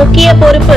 முக்கிய பொறுப்பு.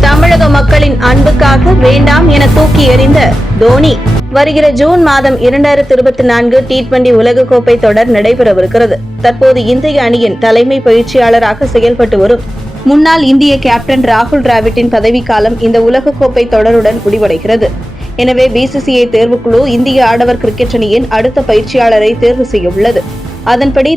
தமிழக மக்களின் அன்புக்காக வேண்டாம் என தூக்கி எறிந்த தோனி. வருகிற ஜூன் மாதம் இரண்டாயிரத்தி இருபத்தி நான்கு டி டுவெண்டி உலகக்கோப்பை தொடர் நடைபெறவிருக்கிறது. தற்போது இந்திய அணியின் தலைமை பயிற்சியாளராக செயல்பட்டு வரும். முன்னாள் இந்திய கேப்டன் ராகுல் டிராவிட்டின் பதவிக்காலம் இந்த உலகக்கோப்பை தொடருடன் முடிவடைகிறது. எனவே பிசிசிஐ தேர்வுக்குழு இந்திய ஆடவர் கிரிக்கெட் அணியின் அடுத்த பயிற்சியாளரை தேர்வு செய்ய உள்ளது. அதன்படி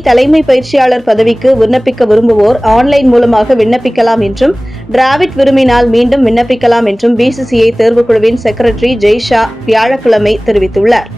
தலைமை பயிற்சியாளர் பதவிக்கு விண்ணப்பிக்க விரும்புவோர் ஆன்லைன் மூலமாக விண்ணப்பிக்கலாம் என்றும் டிராவிட் விரும்பினால் மீண்டும் விண்ணப்பிக்கலாம் என்றும் பிசிசிஐ தேர்வுக்குழுவின் செக்ரட்டரி ஜெய்ஷா வியாழக்கிழமை தெரிவித்துள்ளார்.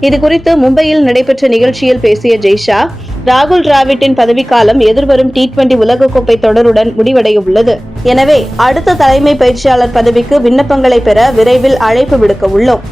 இதுகுறித்து மும்பையில் நடைபெற்ற நிகழ்ச்சியில் பேசிய ஜெய்ஷா ராகுல் டிராவிட்டின் பதவிக்காலம் எதிர்வரும் டி டுவெண்டி உலகக்கோப்பை தொடருடன் முடிவடைய உள்ளது எனவே அடுத்த தலைமை பயிற்சியாளர் பதவிக்கு விண்ணப்பங்களை பெற விரைவில் அழைப்பு விடுக்க உள்ளோம்.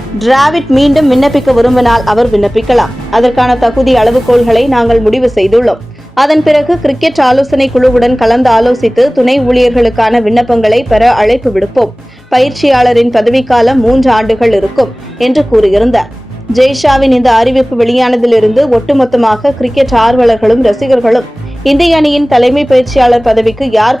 டிராவிட் மீண்டும் விண்ணப்பிக்க விரும்பினால் அவர் விண்ணப்பிக்கலாம். அதற்கான தகுதி அளவுகோல்களை நாங்கள் முடிவு செய்துள்ளோம். அதன் பிறகு கிரிக்கெட் ஆலோசனை குழுவுடன் கலந்து ஆலோசித்து துணை ஊழியர்களுக்கான விண்ணப்பங்களை பெற அழைப்பு விடுப்போம். பயிற்சியாளரின் பதவிக்காலம் மூன்று ஆண்டுகள் இருக்கும் என்று கூறியிருந்தார். ஜெய்ஷாவின் இந்த அறிவிப்பு வெளியானதிலிருந்து ஒட்டுமொத்தமாக கிரிக்கெட் ஆர்வலர்களும் ரசிகர்களும் இந்திய அணியின் தலைமை பயிற்சியாளர் பதவிக்கு யார்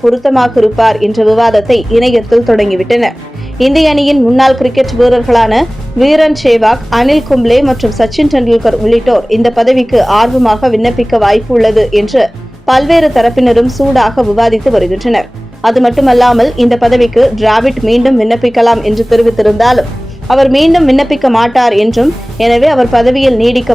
பொருத்தமாக இருப்பார் என்ற விவாதத்தை இணையத்தில் தொடங்கிவிட்டனர் இந்திய அணியின் முன்னாள் கிரிக்கெட் வீரர்களான வீரன் சேவாக் அனில் கும்ப்ளே மற்றும் சச்சின் டெண்டுல்கர் உள்ளிட்டோர் இந்த பதவிக்கு ஆர்வமாக விண்ணப்பிக்க வாய்ப்பு உள்ளது என்று பல்வேறு தரப்பினரும் சூடாக விவாதித்து வருகின்றனர். அது மட்டுமல்லாமல் இந்த பதவிக்கு டிராவிட் மீண்டும் விண்ணப்பிக்கலாம் என்று தெரிவித்திருந்தாலும் அவர் மீண்டும் விண்ணப்பிக்க மாட்டார் என்றும் எனவே அவர் பதவியில் நீடிக்க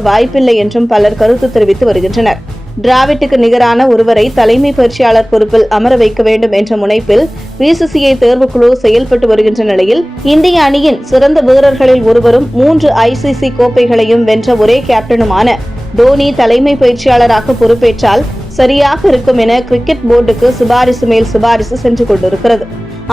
வாய்ப்பில்லை என்றும் பலர் கருத்து தெரிவித்து வருகின்றனர். டிராவிட்டுக்கு நிகரான ஒருவரை தலைமை பயிற்சியாளர் பொறுப்பில் அமர வைக்க வேண்டும் என்ற முனைப்பில் பிசிசிஐ தேர்வுக்குழு செயல்பட்டு வருகின்ற நிலையில் இந்திய அணியின் சிறந்த வீரர்களில் ஒருவரும் மூன்று ஐசிசி கோப்பைகளையும் வென்ற ஒரே கேப்டனுமான தோனி தலைமை பயிற்சியாளராக பொறுப்பேற்றால் சரியாக இருக்கும் என கிரிக்கெட் போர்டுக்கு சிபாரிசு மேல் சிபாரிசு சென்று கொண்டிருக்கிறது.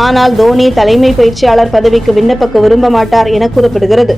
ஆனால் தோனி தலைமை பயிற்சியாளர் பதவிக்கு விண்ணப்பிக்க விரும்ப மாட்டார் என கூறப்படுகிறது.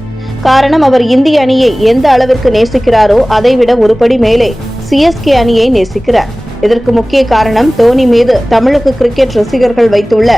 காரணம் அவர் இந்திய அணியை எந்த அளவிற்கு நேசிக்கிறாரோ அதைவிட ஒருபடி மேலே சிஎஸ்கே அணியை நேசிக்கிறார். இதற்கு முக்கிய காரணம் தோனி மீது தமிழக கிரிக்கெட் ரசிகர்கள் வைத்துள்ள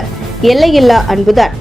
எல்லையில்லா அன்புதான்.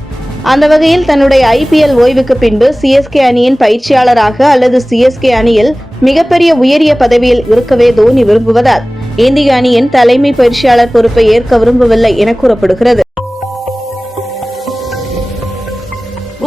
அந்த வகையில் தன்னுடைய ஐபிஎல் ஓய்வுக்கு பின்பு சிஎஸ்கே அணியின் பயிற்சியாளராக அல்லது சிஎஸ்கே அணியில் மிகப்பெரிய உயரிய பதவியில் இருக்கவே தோனி விரும்புவதால் இந்திய அணியின் தலைமை பயிற்சியாளர் பொறுப்பை ஏற்க விரும்பவில்லை என கூறப்படுகிறது.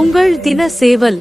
உங்கள் தின சேவல்